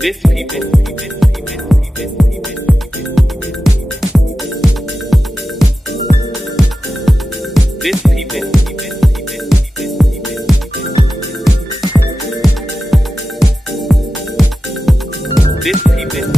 This people. This people. This people.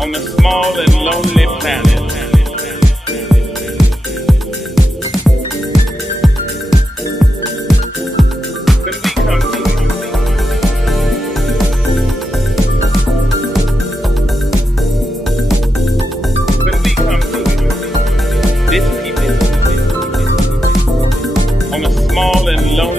On a small and lonely planet.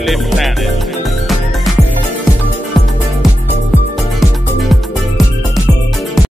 Lonely planet.